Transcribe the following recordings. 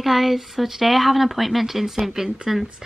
guys. So today I have an appointment in St Vincent's.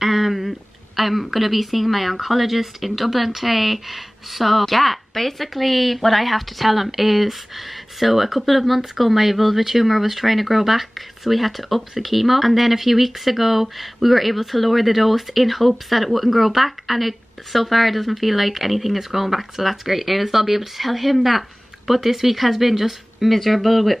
Um I'm gonna be seeing my oncologist in Dublin today. So yeah basically what I have to tell him is so a couple of months ago my bowel tumor was trying to grow back so we had to up the chemo. And then a few weeks ago we were able to lower the dose in hopes that it wouldn't grow back and it so far it doesn't feel like anything is growing back so that's great news. So I'll be able to tell him that but this week has been just miserable with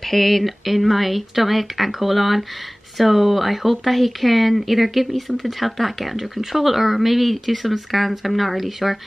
pain in my stomach and colon. So I hope that he can either give me something to help that get under control or maybe do some scans I'm not really sure.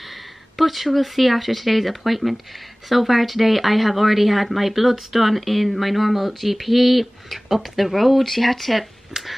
But sure we'll see after today's appointment. So far today I have already had my bloods done in my normal GP up the road. She had to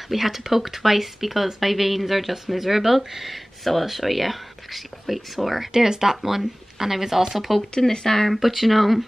we had to poke twice because my veins are just miserable. So I'll show you it's actually quite sore. There's that one. And I was also poked in this arm. But you know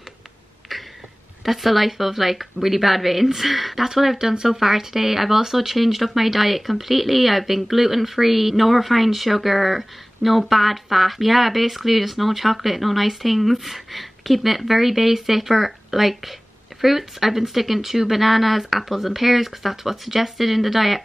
that's the life of like really bad veins. That's what i've done so far today. I've also changed up my diet completely. I've been gluten-free no refined sugar no bad fat. Yeah basically just no chocolate no nice things. Keeping it very basic for like fruits. I've been sticking to bananas apples and pears because that's what's suggested in the diet.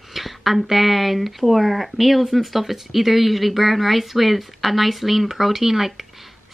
And then for meals and stuff it's either usually brown rice with a nice lean protein like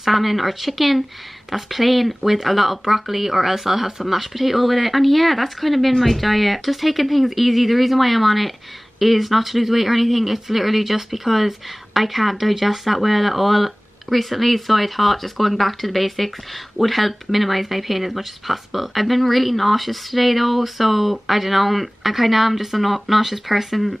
salmon or chicken that's plain with a lot of broccoli or else I'll have some mashed potato with it. And yeah, that's kind of been my diet. Just taking things easy. The reason why I'm on it is not to lose weight or anything. It's literally just because I can't digest that well at all recently so I thought just going back to the basics would help minimize my pain as much as possible. I've been really nauseous today though so I don't know I kind of am just a na nauseous person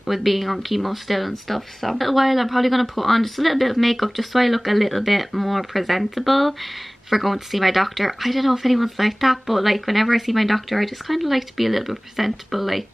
with being on chemo still and stuff so a little while I'm probably going to put on just a little bit of makeup just so I look a little bit more presentable for going to see my doctor. I don't know if anyone's like that, but like whenever I see my doctor, I just kind of like to be a little bit presentable, like,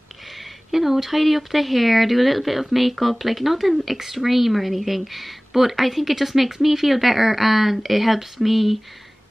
you know, tidy up the hair, do a little bit of makeup, like nothing extreme or anything. But I think it just makes me feel better and it helps me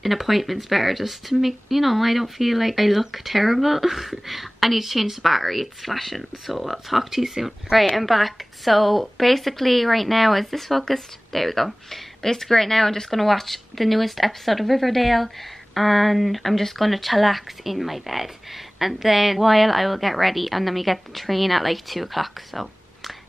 in appointments better just to make, you know, I don't feel like I look terrible. I need to change the battery, it's flashing, so I'll talk to you soon. Right, I'm back. So basically right now, is this focused? There we go basically right now I'm just going to watch the newest episode of Riverdale and I'm just to chillax in my bed. And then while I will get ready and then we get the train at like 2 o'clock. So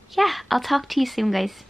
yeah I'll talk to you soon guys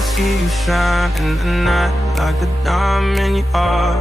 see you shine in the night like a diamond you are.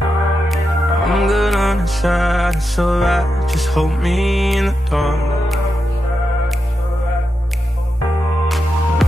I'm good on the side, it's alright. Just hold me in the dark.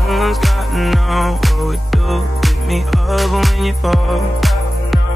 No one's got to know what we do. Pick me up when you fall.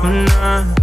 When I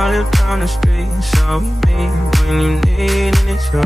I live down the street, so me when you need and it's yours.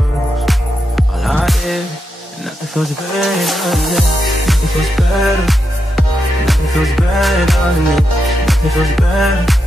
All I did. Nothing feels better than better. Nothing feels better than Nothing feels better.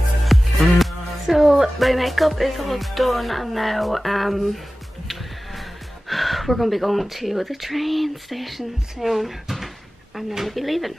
So my makeup is all done and now um we're gonna be going to the train station soon and then we'll be leaving.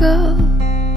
Wake up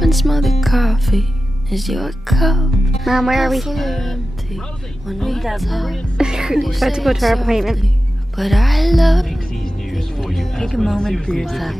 and smell the coffee. Is your cup? Mom, where are we? Empty when we We're about to go to our appointment. But I love. Take a moment for yourself.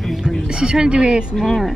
She's trying to do ASMR.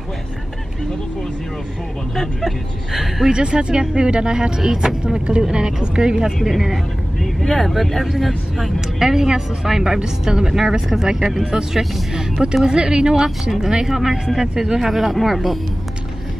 we just had to get food and I had to eat something with gluten in it because gravy has gluten in it. Yeah, but everything else is fine. Everything else was fine, but I'm just still a bit nervous because like I've been so strict. But there was literally no options, and I thought Marks and Spencer's would have a lot more. But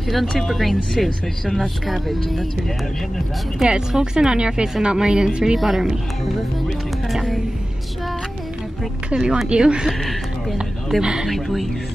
She's done super greens too, so she's done less cabbage, and that's really good. yeah, it's focusing on your face and not mine, and it's really bothering me. Yeah. I clearly want you. Yeah, they want my voice.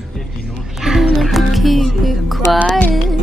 Keep it quiet.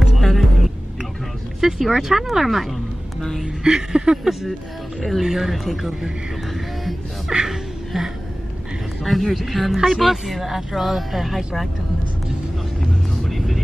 It's better Is this your channel or mine? Mine. this is a Leona takeover. I'm here to come and Hi, save boss. you after all of her hyperactiveness.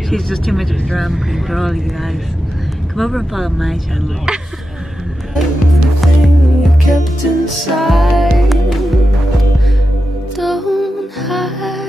She's just too much of a drama queen for all of you guys. Come over and follow my channel. kept inside. Don't hide.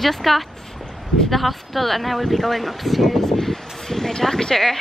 Just got to the hospital and now we'll be going upstairs to see my doctor.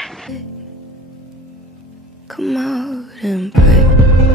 Come out and pray.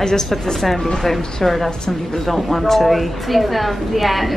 I just put this down because I'm sure that some people don't want to to be filmed, yeah.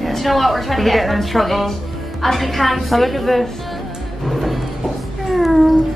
Yeah. Do you know what? We're trying to We're get getting in trouble. footage as we can. Oh, look at this.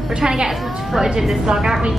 We're trying to get as much footage in this vlog, aren't we?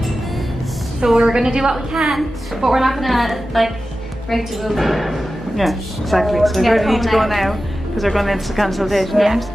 So we're gonna do what we can, but we're not gonna like break the rules. Yeah, exactly. So we Yeah, really need to go now. because we're going into consultation Yeah. rooms.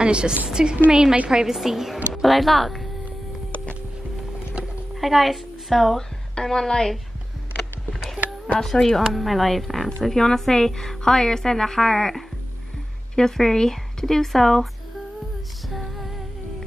And it's just to maintain my privacy. Will I vlog? Hi guys, so I'm on live. I'll show you on my live now. So if you want to say hi or send a heart, feel free to do so.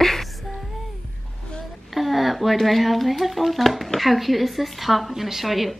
uh, why do I have my headphones on? How cute is this top? I'm gonna show you.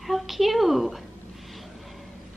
How cute.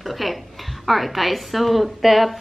Okay, alright guys, so the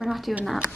we're not doing that.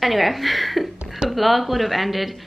Anyway, the vlog would have ended.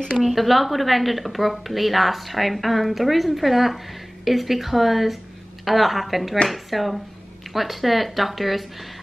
See me? The vlog would have ended abruptly last time, and the reason for that is because a lot happened, right? So, I went to the doctors,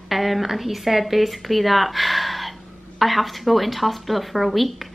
um, and he said basically that I have to go into hospital for a week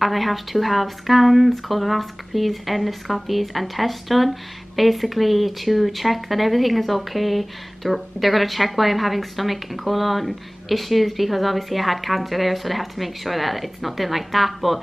and I have to have scans, colonoscopies, endoscopies and tests done basically to check that everything is okay. They're, they're going to check why I'm having stomach and colon issues because obviously I had cancer there so they have to make sure that it's nothing like that but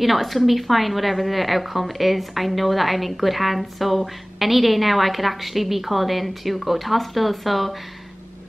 you know it's going to be fine whatever the outcome is. I know that I'm in good hands so any day now I could actually be called in to go to hospital so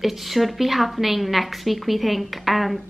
it should be happening next week we think and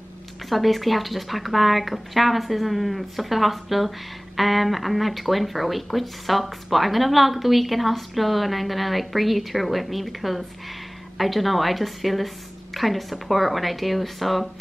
so I basically have to just pack a bag of pajamas and stuff for the hospital um, and I have to go in for a week which sucks but I'm gonna vlog the week in hospital and I'm gonna like bring you through it with me because I don't know I just feel this kind of support when I do so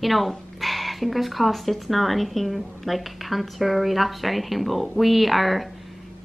you know fingers crossed it's not anything like cancer or relapse or anything but we are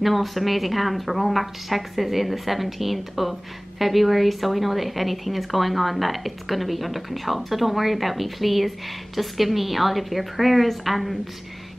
in the most amazing hands. We're going back to Texas in the 17th of February so we know that if anything is going on that it's going to be under control. So don't worry about me please. Just give me all of your prayers and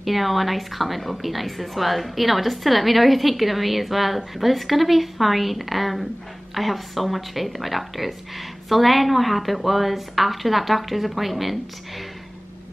you know a nice comment would be nice as well. You know just to let me know you're thinking of me as well. But it's gonna be fine. Um I have so much faith in my doctors. So then what happened was after that doctor's appointment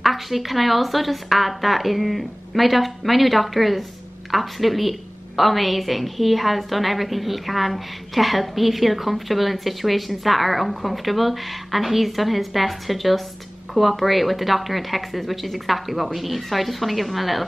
actually can I also just add that in my doc my new doctor is absolutely amazing. He has done everything he can to help me feel comfortable in situations that are uncomfortable and he's done his best to just cooperate with the doctor in Texas which is exactly what we need. So I just want to give him a little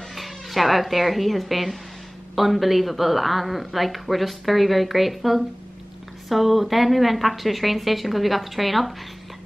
shout out there. He has been unbelievable and like we're just very very grateful. So then we went back to the train station because we got the train up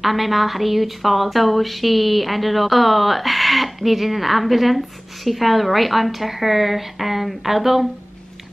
and my mom had a huge fall. So she ended up uh, needing an ambulance. She fell right onto her um, elbow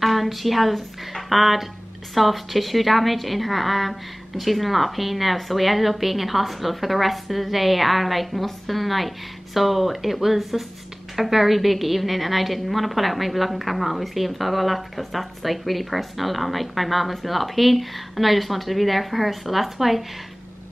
and she has bad soft tissue damage in her arm and she's in a lot of pain now. So we ended up being in hospital for the rest of the day and like most of the night. So it was just a very big evening and I didn't want to put out my vlogging camera obviously and vlog all that because that's like really personal and like my mom was in a lot of pain and I just wanted to be there for her. So that's why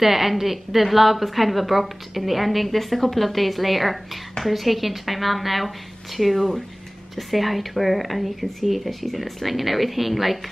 the ending the vlog was kind of abrupt in the ending. This is a couple of days later. I'm going to take you into my mom now to just say hi to her and you can see that she's in a sling and everything. Like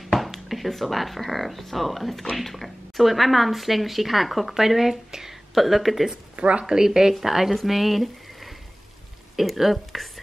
i feel so bad for her so let's go into her. So with my mom's sling she can't cook by the way. But look at this broccoli bake that i just made. It looks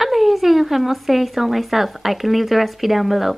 amazing if i must say so myself. I can leave the recipe down below.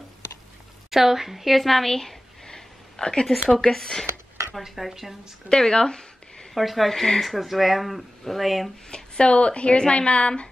So here's mommy. I'll get this focused 45 chins. 'cause- there we go 45 chins because the way I'm laying. So here's yeah. my mom.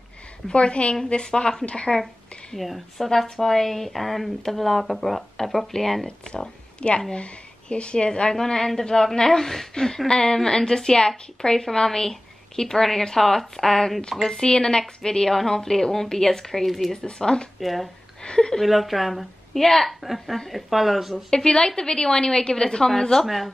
Poor thing, this is what happened to her. Yeah. So that's why um, the vlog abru- abruptly ended. So yeah, Yeah. here she is. I'm gonna end the vlog now, um, and just yeah, pray for mommy. Keep her in your thoughts, and we'll see you in the next video. And hopefully, it won't be as crazy as this one. Yeah. We love drama. Yeah. it follows us. If you like the video anyway, give it Like a thumbs up, Smell.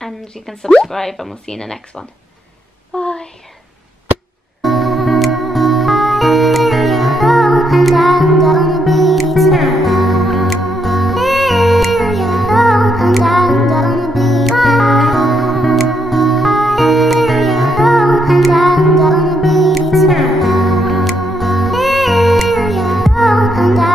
And you can subscribe. And we'll see you in the next one. Bye.